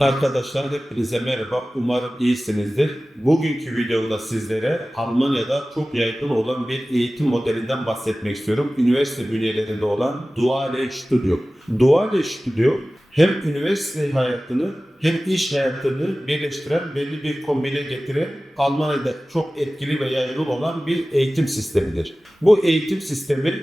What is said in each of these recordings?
Arkadaşlar hepinize merhaba. Umarım iyisinizdir. Bugünkü videomda sizlere Almanya'da çok yaygın olan bir eğitim modelinden bahsetmek istiyorum. Üniversite bünyelerinde olan Duale Studio. Duale Studio hem üniversite hayatını hem iş hayatını birleştiren belli bir kombine getiren Almanya'da çok etkili ve yaygın olan bir eğitim sistemidir. Bu eğitim sistemi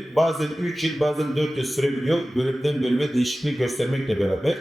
bazen 3 yıl bazen 4 yıl sürebiliyor. Bölümden bölüme değişiklik göstermekle beraber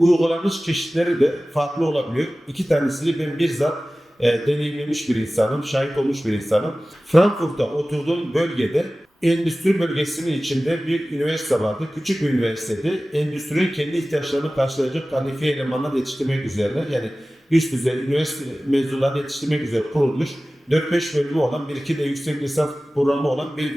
uygulanmış çeşitleri de farklı olabiliyor. İki tanesini ben bizzat e, deneyimlemiş bir insanım, şahit olmuş bir insanım. Frankfurt'ta oturduğum bölgede endüstri bölgesinin içinde bir üniversite vardı. Küçük bir üniversitede endüstrinin kendi ihtiyaçlarını karşılayacak kalifiye elemanlar yetiştirmek üzerine yani üst düzey üniversite mezunlarını yetiştirmek üzere kurulmuş 4-5 bölümü olan bir iki de yüksek lisans programı olan bir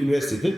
üniversitedi.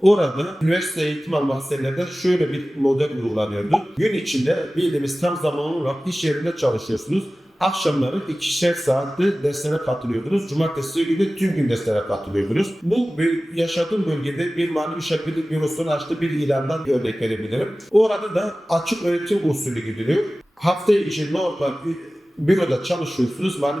Orada üniversite eğitim alma hastanelerde şöyle bir model uygulanıyordu. Gün içinde bildiğimiz tam zamanlı olarak iş yerinde çalışıyorsunuz. Akşamları ikişer saatte derslere katılıyordunuz. Cumartesi günü tüm gün derslere katılıyordunuz. Bu yaşadığım bölgede bir mali müşavirlik bürosunun açtığı bir ilandan bir örnek verebilirim. Orada da açık öğretim usulü gidiliyor. Hafta içi normal bir büroda çalışıyorsunuz. Mali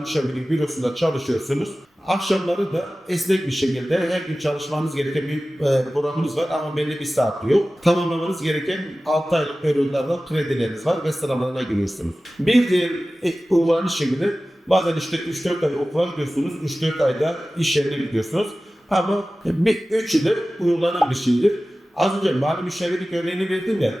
müşavirlik bürosunda çalışıyorsunuz. Akşamları da esnek bir şekilde her gün çalışmanız gereken bir e, programınız var ama belli bir saat yok. Tamamlamanız gereken 6 aylık periyotlarda kredileriniz var ve sınavlarına giriyorsunuz. Bir diğer e, uygulanış şekilde bazen işte 3-4 ay okula gidiyorsunuz, 3-4 ayda iş yerine gidiyorsunuz. Ama bir üçü de uygulanan bir şeydir. Az önce mali müşavirlik örneğini verdim ya,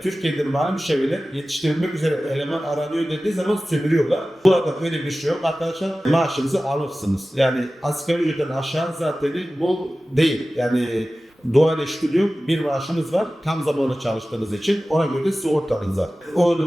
Türkiye'de mali müşavirler yetiştirilmek üzere eleman aranıyor dediği zaman sömürüyorlar. Burada öyle bir şey yok. Arkadaşlar maaşınızı alırsınız. Yani asgari ücretten aşağı zaten bu değil. Yani doğal eşgüdüm bir maaşınız var tam zamanlı çalıştığınız için ona göre de sigortanız var. O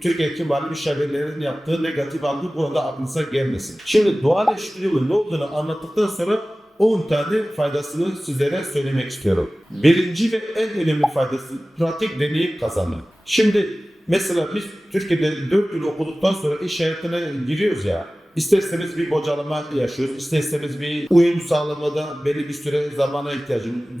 Türkiye'deki mali müşavirlerin yaptığı negatif algı burada aklınıza gelmesin. Şimdi doğal eşgüdümün ne olduğunu anlattıktan sonra 10 tane faydasını sizlere söylemek istiyorum. Birinci ve en önemli faydası pratik deneyim kazanmak. Şimdi mesela biz Türkiye'de 4 yıl okuduktan sonra iş hayatına giriyoruz ya. İsterseniz bir bocalama yaşıyoruz, isterseniz bir uyum sağlamada belli bir süre zamana ihtiyacımız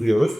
duyuyoruz.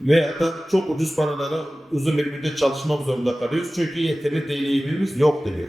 Veya da çok ucuz paralara uzun bir müddet çalışmak zorunda kalıyoruz. Çünkü yeterli deneyimimiz yok deniyor.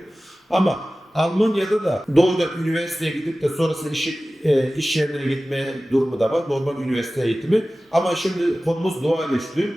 Ama Almanya'da da doğrudan üniversiteye gidip de sonrasında iş, e, iş yerine gitme durumu da var. Normal üniversite eğitimi. Ama şimdi konumuz doğal eşitliği.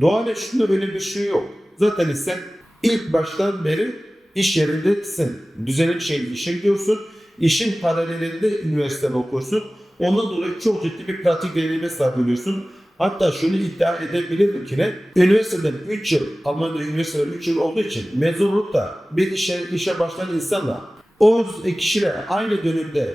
Doğal eşitliğinde böyle bir şey yok. Zaten sen ilk baştan beri iş yerindesin. Düzenli bir şekilde işe gidiyorsun. İşin paralelinde üniversitede okursun. Ondan dolayı çok ciddi bir pratik deneyime sahip oluyorsun. Hatta şunu iddia edebilirim ki ne? Üniversiteden 3 yıl, Almanya'da üniversiteden 3 yıl olduğu için mezunlukta bir işe, işe başlayan insanla o kişiyle aynı dönemde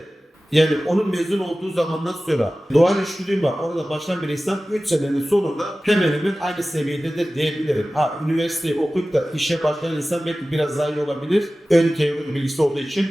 yani onun mezun olduğu zamandan sonra doğal eşgüdüm var. Orada başlayan bir insan 3 senenin sonunda hemen hemen aynı seviyededir diyebilirim. Ha üniversiteyi okuyup da işe başlayan insan belki biraz daha iyi olabilir. Ön teori bilgisi olduğu için.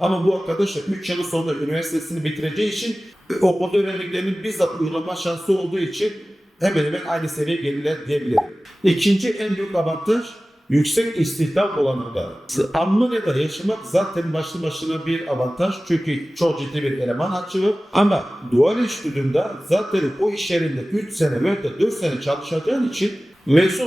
Ama bu arkadaş da 3 yılın sonunda üniversitesini bitireceği için okulda öğrendiklerinin bizzat uygulama şansı olduğu için hemen hemen aynı seviyeye gelirler diyebilirim. İkinci en büyük avantaj yüksek istihdam olanında. Almanya'da yaşamak zaten başlı başına bir avantaj çünkü çok ciddi bir eleman açığı ama dual iş güdümde zaten o iş yerinde 3 sene veya da 4 sene çalışacağın için mezun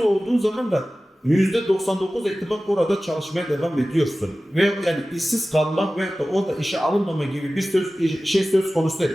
olduğun zaman da %99 ihtimal orada çalışmaya devam ediyorsun. Ve yani işsiz kalmak ve da orada işe alınmama gibi bir söz, şey söz konusu değil.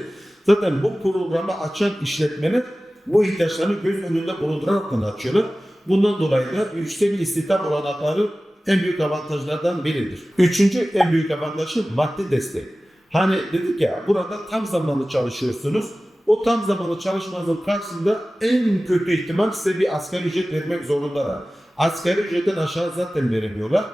Zaten bu programı açan işletmeler bu ihtiyaçlarını göz önünde bulundurarak açıyorlar. Bundan dolayı da yüksek bir istihdam olanakları en büyük avantajlardan biridir. Üçüncü en büyük avantajı maddi destek. Hani dedik ya burada tam zamanlı çalışıyorsunuz. O tam zamanlı çalışmanızın karşısında en kötü ihtimal size bir asgari ücret vermek zorundalar. Asgari ücretten aşağı zaten veremiyorlar.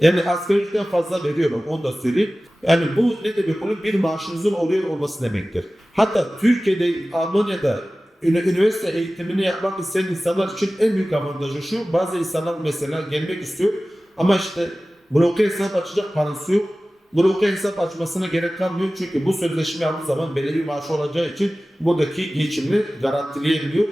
Yani asgari ücretten fazla veriyorlar onu da söyleyeyim. Yani bu ne demek oluyor? Bir maaşınızın oluyor olması demektir. Hatta Türkiye'de, Almanya'da üniversite eğitimini yapmak isteyen insanlar için en büyük avantajı şu. Bazı insanlar mesela gelmek istiyor ama işte bloke hesap açacak parası yok. Bloke hesap açmasına gerek kalmıyor çünkü bu sözleşme yaptığı zaman belirli bir maaşı olacağı için buradaki geçimini garantileyebiliyor.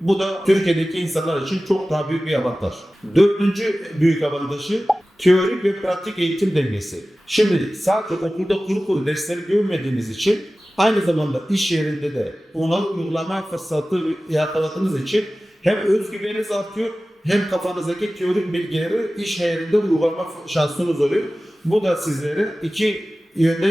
Bu da Türkiye'deki insanlar için çok daha büyük bir avantaj. Dördüncü büyük avantajı teorik ve pratik eğitim dengesi. Şimdi sadece okulda kuru kuru dersleri görmediğiniz için aynı zamanda iş yerinde de onları uygulama fırsatı yakaladığınız için hem özgüveniniz artıyor hem kafanızdaki teorik bilgileri iş yerinde uygulama şansınız oluyor. Bu da sizlere iki yönde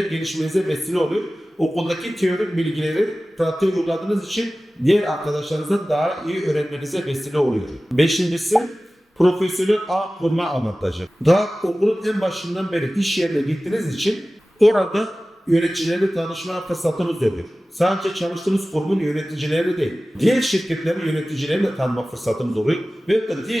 gelişmenize vesile oluyor. Okuldaki teorik bilgileri pratiğe uyguladığınız için diğer arkadaşlarınızdan daha iyi öğrenmenize vesile oluyor. Beşincisi profesyonel ağ kurma avantajı. Daha okulun en başından beri iş yerine gittiğiniz için orada yöneticilerle tanışma fırsatınız oluyor. Sadece çalıştığınız kurumun yöneticileri değil, diğer şirketlerin yöneticileriyle tanıma fırsatınız oluyor. Ve diğer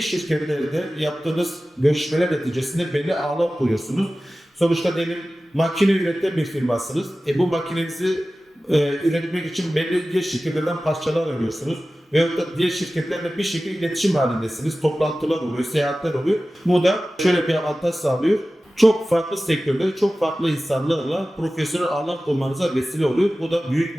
şirketlerde yaptığınız görüşmeler neticesinde belli ağlar kuruyorsunuz. Sonuçta diyelim makine üreten bir firmasınız. E bu makinenizi e, üretmek için belli diğer şirketlerden parçalar arıyorsunuz. Veyahut da diğer şirketlerle bir şekilde iletişim halindesiniz. Toplantılar oluyor, seyahatler oluyor. Bu da şöyle bir avantaj sağlıyor. Çok farklı sektörde, çok farklı insanlarla profesyonel alan kurmanıza vesile oluyor. Bu da büyük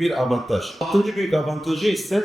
bir avantaj. Altıncı büyük avantajı ise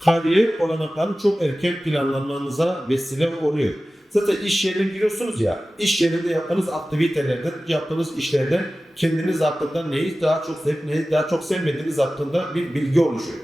kariyer olanaklarını çok erken planlamanıza vesile oluyor. Zaten iş yerine giriyorsunuz ya, iş yerinde yaptığınız aktivitelerden, yaptığınız işlerden kendiniz hakkında neyi daha çok sevip neyi daha çok sevmediğiniz hakkında bir bilgi oluşuyor.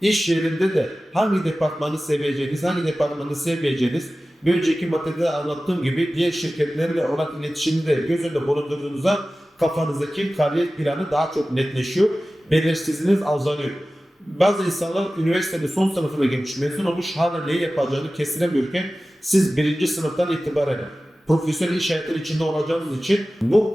İş yerinde de hangi departmanı seveceğiniz, hangi departmanı sevmeyeceğiniz, bir önceki maddede anlattığım gibi diğer şirketlerle olan iletişimi de göz önünde bulundurduğunuzda kafanızdaki kariyer planı daha çok netleşiyor. Belirsizliğiniz azalıyor. Bazı insanlar üniversitenin son sınıfına gelmiş, mezun olmuş, hala neyi yapacağını kestiremiyorken siz birinci sınıftan itibaren profesyonel iş hayatının içinde olacağınız için bu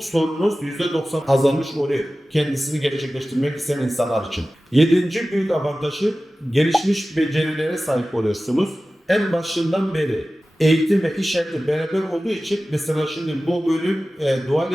sorununuz %90 azalmış oluyor. Kendisini gerçekleştirmek isteyen insanlar için. Yedinci büyük avantajı gelişmiş becerilere sahip oluyorsunuz. En başından beri eğitim ve iş hayatı beraber olduğu için mesela şimdi bu bölüm e, dual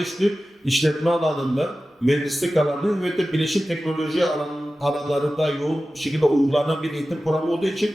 işletme alanında mühendislik alanı ve de bilişim teknoloji alan, alanlarında yoğun bir şekilde uygulanan bir eğitim programı olduğu için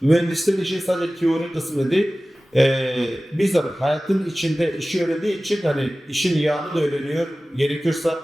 mühendislerin işi sadece teori kısmı değil e, bizzat hayatın içinde işi öğrendiği için hani işin yağını da öğreniyor. Gerekiyorsa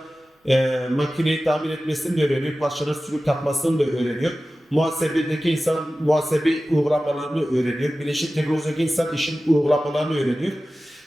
e, makineyi tamir etmesini de öğreniyor. Parçanın sürüp takmasını da öğreniyor. Muhasebedeki insan muhasebe uygulamalarını öğreniyor. Bilişim teknolojideki insan işin uygulamalarını öğreniyor.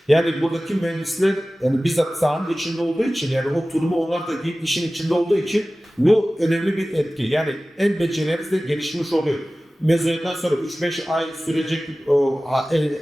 Yani buradaki mühendisler yani bizzat sahanın içinde olduğu için yani o turumu onlar da giyip işin içinde olduğu için bu önemli bir etki. Yani el becerileriniz de gelişmiş oluyor. Mezuniyetten sonra 3-5 ay sürecek o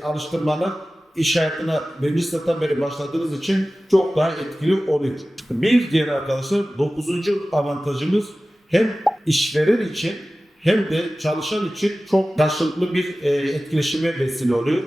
alıştırmalar iş hayatına birinci sınıftan beri başladığınız için çok daha etkili oluyor. Bir diğer arkadaşlar 9. avantajımız hem işveren için hem de çalışan için çok karşılıklı bir e, etkileşime vesile oluyor.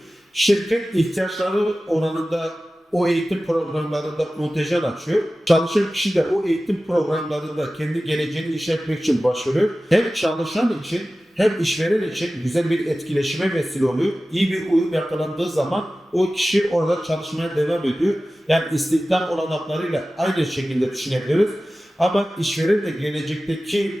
Şirket ihtiyaçları oranında o eğitim programlarında kontenjan açıyor. Çalışan kişi de o eğitim programlarında kendi geleceğini inşa etmek için başvuruyor. Hem çalışan için hem işveren için güzel bir etkileşime vesile oluyor. İyi bir uyum yakalandığı zaman o kişi orada çalışmaya devam ediyor. Yani istihdam olanaklarıyla aynı şekilde düşünebiliriz. Ama işveren de gelecekteki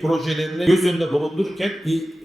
projelerini göz önünde bulundururken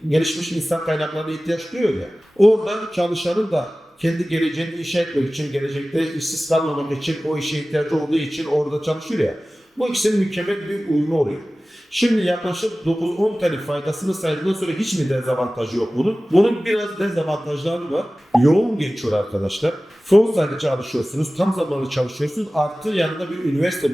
gelişmiş insan kaynaklarına ihtiyaç duyuyor ya. Orada çalışanın da kendi geleceğini inşa etmek için, gelecekte işsiz kalmamak için, o işe ihtiyacı olduğu için orada çalışıyor ya. Bu ikisinin mükemmel bir uyumu oluyor. Şimdi yaklaşık 9-10 tane faydasını saydıktan sonra hiç mi dezavantajı yok bunun? Bunun biraz dezavantajları var. Yoğun geçiyor arkadaşlar. Full time çalışıyorsunuz, tam zamanlı çalışıyorsunuz. Artı yanında bir üniversite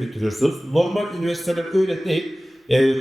bitiriyorsunuz. Normal üniversiteler öyle değil. Ee,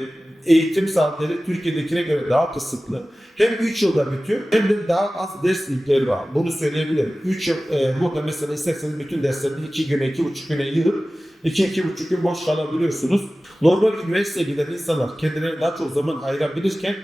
eğitim saatleri Türkiye'dekine göre daha kısıtlı. Hem 3 yılda bitiyor hem de daha az ders linkleri var. Bunu söyleyebilirim. 3 yıl e, burada mesela isterseniz bütün derslerini 2 güne, 2,5 güne yığıp 2-2,5 gün boş kalabiliyorsunuz. Normal üniversiteye giden insanlar kendilerine daha çok zaman ayırabilirken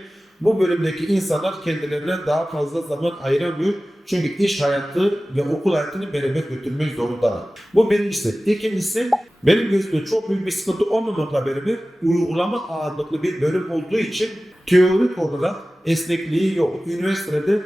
bu bölümdeki insanlar kendilerine daha fazla zaman ayıramıyor. Çünkü iş hayatı ve okul hayatını beraber götürmek zorundalar. Bu birincisi. İkincisi benim gözümde çok büyük bir sıkıntı olmamakla beraber uygulama ağırlıklı bir bölüm olduğu için teorik olarak esnekliği yok. Üniversitede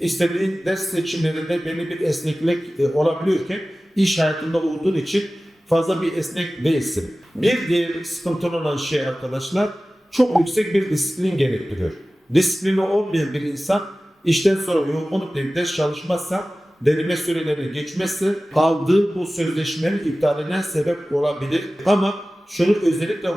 istediğin ders seçimlerinde belli bir esneklik e, olabiliyorken iş hayatında olduğun için fazla bir esnek değilsin. Bir diğer sıkıntılı olan şey arkadaşlar çok yüksek bir disiplin gerektiriyor. Disiplini olmayan bir insan işten sonra yoğunluk ders çalışmazsa deneme süreleri geçmezse aldığı bu sözleşmenin iptaline sebep olabilir. Ama şunu özellikle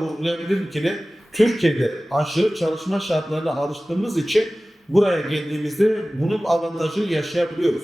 vurgulayabilirim ki? Türkiye'de aşırı çalışma şartlarına alıştığımız için buraya geldiğimizde bunun avantajını yaşayabiliyoruz.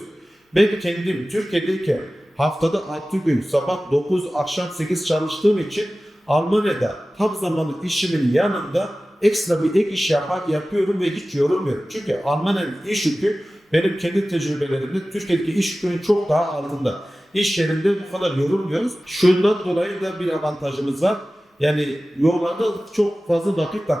Ben kendim Türkiye'deyken haftada 6 gün sabah 9 akşam 8 çalıştığım için Almanya'da tam zamanlı işimin yanında ekstra bir ek iş yapar, yapıyorum ve hiç yorulmuyorum. Çünkü Almanya'nın iş yükü benim kendi tecrübelerimde Türkiye'deki iş yükünün çok daha altında. iş yerinde bu kadar yorulmuyoruz. Şundan dolayı da bir avantajımız var. Yani yollarda çok fazla dakika da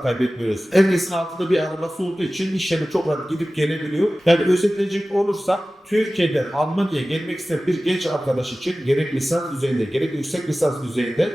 kaybetmiyoruz. Herkesin altında bir arabası olduğu için iş yerine çok rahat gidip gelebiliyor. Yani özetleyecek olursak Türkiye'den Almanya'ya gelmek isteyen bir genç arkadaş için gerek lisans düzeyinde gerek yüksek lisans düzeyinde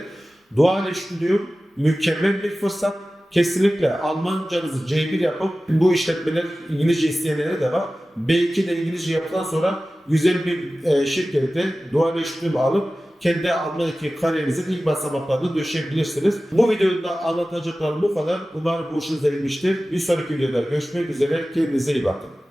Doğal Eşgüdüğü mükemmel bir fırsat. Kesinlikle Almancanızı C1 yapıp bu işletmeler İngilizce isteyenlere de var. B2 de İngilizce yaptıktan sonra güzel bir e, şirkette doğal eşgüdüm alıp kendi Almanya'daki kariyerinizin ilk basamaklarını döşeyebilirsiniz. Bu videoda anlatacaklarım bu kadar. Umarım bu hoşunuza gitmiştir. Bir sonraki videoda görüşmek üzere. Kendinize iyi bakın.